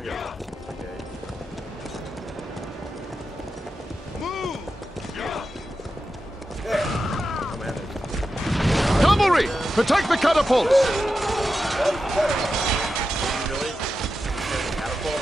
target. Okay. There. Oh man, Cavalry! Protect the catapults! That's better. really catapult.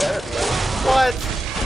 Better be. What?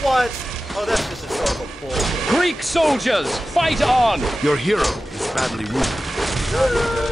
What? Oh, that's just historical bullshit. Greek soldiers, fight on! Your hero is badly wounded.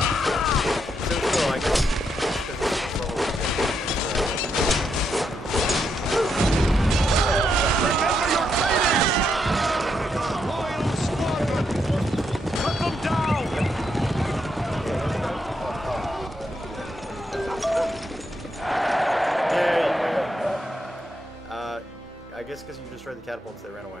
catapults, they ran away.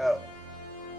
Oh.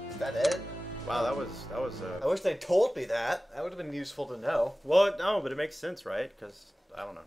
Is that it? Wow, that was that was. I Uh, wish they told me that. That would have been useful to know. well, no, but it makes sense, right? Because I don't know.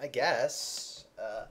I guess. Uh,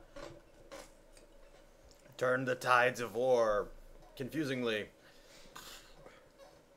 Turn the tides of war, confusingly.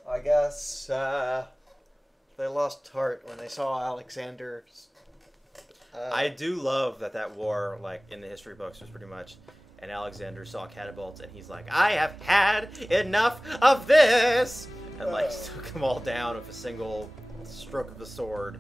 I guess uh, they lost heart when they saw Alexander. Uh, I do love that that war, like in the history books, was pretty much. And Alexander saw catapults, and he's like, "I have had enough of this," and like Uh. took them all down with a single stroke of the sword.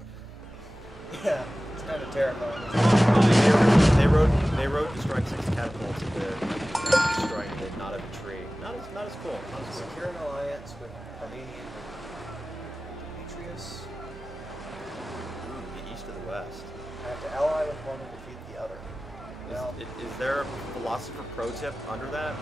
Yeah, it's kind of terrifying. They rode, they rode destroying six catapults into destroying the knot of a tree. Not as, not as cool. Not as cool. Secure an alliance with Parmenion Demetrius. Ooh, the east or the west. I have to ally with one and defeat the other. Is, Well, i- is there a philosopher pro tip under that?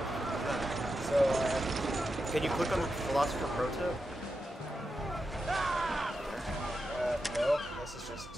so have Can you click on the philosopher pro tip? Uh, no, this is just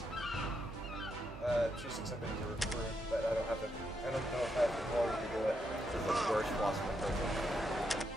uh, choosing somebody to recruit, but I don't have the. I don't know if I have the quality to do it. This is the worst philosopher pro tip.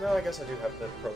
No, I guess I do have the pro.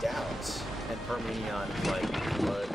Doubt. And Parmenion like blood.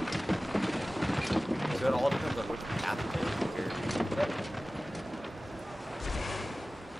So it all depends on which path take here.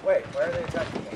Wait, why are they attacking me?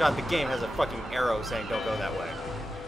God, the game has a fucking arrow saying don't go that way.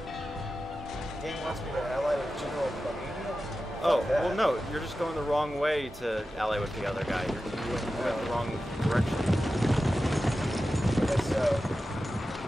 Uh, game wants me to ally with General Flaminio? Oh, that. well, no, you're just going the wrong way to ally with the other guy. You're, you, went, you went the wrong direction. I guess so.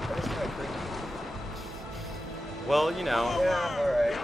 That is kind of creepy. Well, you know, Yeah, alright.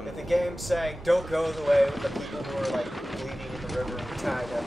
um, If the game's saying don't go the way with the people who are like bleeding in the river and tied up.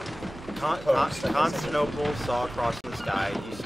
Con- post, Constantinople saw across the sky. You see a huge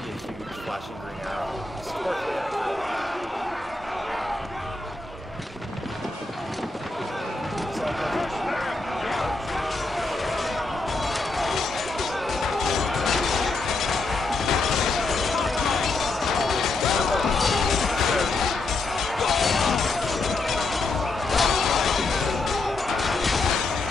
flashing green arrow.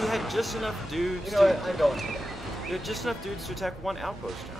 You had just enough dudes You know what? to I'm going. to you had just enough dudes to attack one outpost, John.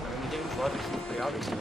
I mean, the game's logic seems pretty obvious to me.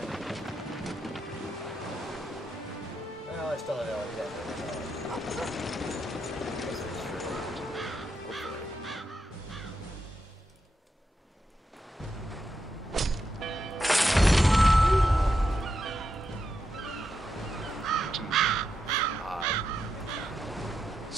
Well, I still don't know exactly.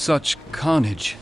Such carnage.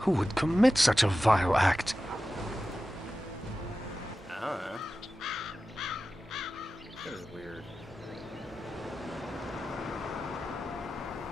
Who would commit such a vile act? I don't know. That is weird.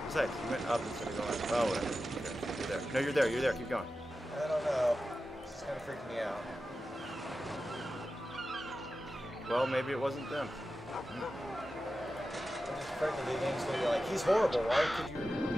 Besides, you went up instead of going. Oh, whatever. You're there. No, you're there. You're there. Keep going. I don't know. This is kind of freaking me out. Well, maybe it wasn't them. I'm just afraid that the game's gonna be like, he's horrible. Why could you?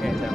You can't tell.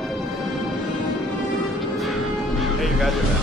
Hey, you guys are back.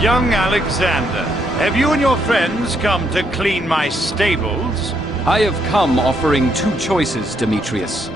Young Alexander, have you and your friends come to clean my stables? I have come offering two choices, Demetrius.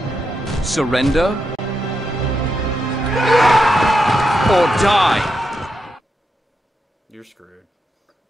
Surrender or die. You're screwed.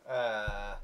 Uh,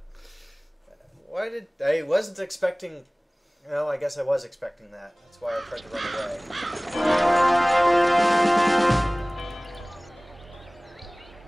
why did I wasn't expecting? Well, I guess I was expecting that. That's why I tried to run away.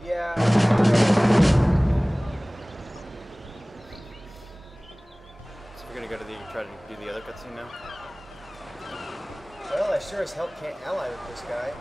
Yeah. So we're gonna go to the try to do the other cutscene now. Well, I sure as hell can't ally with this guy.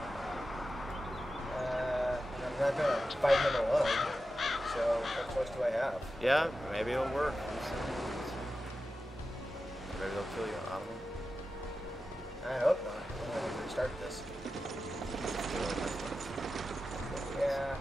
Uh, I'm not gonna fight him alone. So what choice do I have? Yeah, maybe it'll work. Maybe they'll kill you of them. I hope not. I'm gonna restart this. Yeah.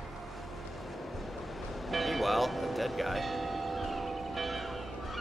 Meanwhile, a dead guy.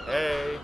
Hey.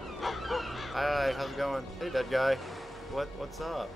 Hi, how's it going? Hey, dead guy. What? What's up?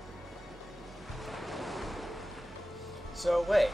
So wait,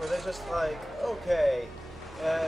were they just like, okay, uh,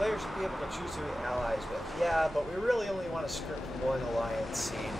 player should be able to choose who he allies with? Yeah, but we really only want to script one alliance scene.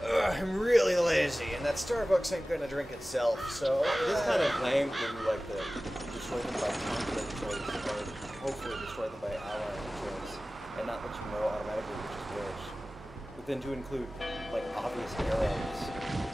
Ugh, I'm really lazy, and that Starbucks ain't gonna drink itself. So It is uh, kind of lame to do like the destroy them by conflict choice, or hopefully destroy them by ally choice, and not let you know automatically which is which. But then to include like obvious arrows.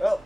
Well,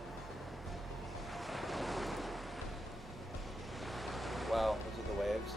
Wow, those are the waves.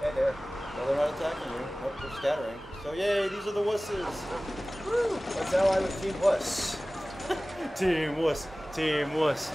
Hey there. No, they're not attacking you. Nope, they're scattering. So yay, these are the wusses. Woo! Let's ally with Team Wuss. Team wuss. Team wuss.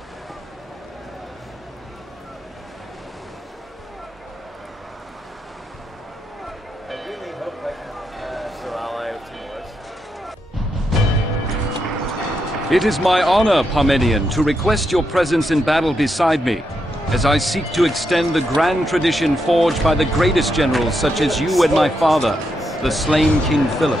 It is my honor, Parmenion, to request your presence in battle beside me, as I seek to extend the grand tradition forged by the greatest generals such as you and my father, the slain King Philip.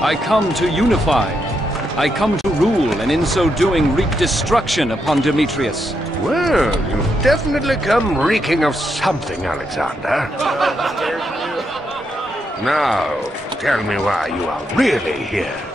I come to unify. I come to rule, and in so doing wreak destruction upon Demetrius. Well, you've definitely come reeking of something, Alexander. Now, tell me why you are really here.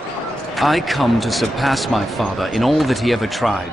I come to surpass my father in all that he ever tried,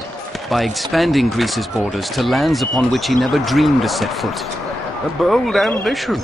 by expanding Greece's borders to lands upon which he never dreamed to set foot. A bold ambition.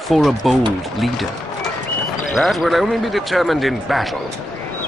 For a bold leader. That will only be determined in battle.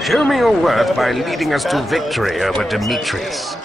Show me your worth by leading us to victory over Demetrius.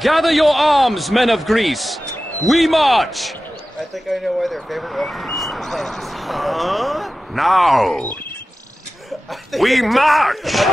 Gather your arms, men of Greece! We march! I think I know why their favorite one is the plants. Huh? Now, I think we they're march! just-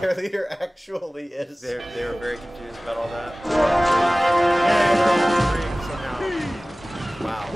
Their leader actually is. They they were very confused about all that. Yeah, they're all agreeing somehow. Wow.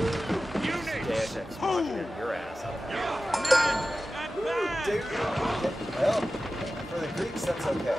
Deus Ex Machina your ass up. Dude. Well, for the Greeks, that's okay.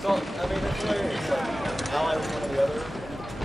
So, I mean, it's hilarious. Like, ally with one or the other. You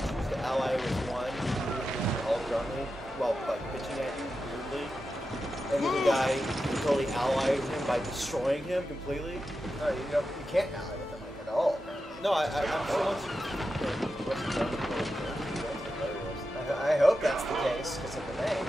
choose to ally with one, all drunkenly, well, like bitching at you weirdly. And then the guy, you totally ally with him by destroying him completely. No, you don't. You can't ally with them like at all. apparently. No, I, I, I'm sure once you. Once you done with World War II, that's what that was. I, I hope that's the case because of the name.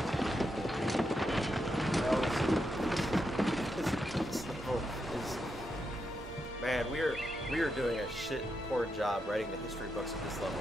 This level is- Man, we're we are doing a shit poor job writing the history books at this level.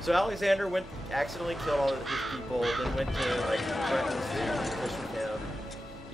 So Alexander went accidentally killed all of his people, then went to like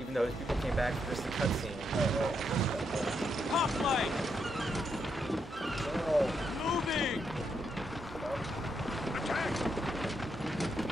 even though his people came back for just the cutscene. Hoplite! General, Moving!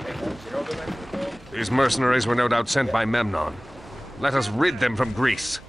Hey, General, go back to the world? These mercenaries were no doubt sent by Memnon. Let us rid them from Greece.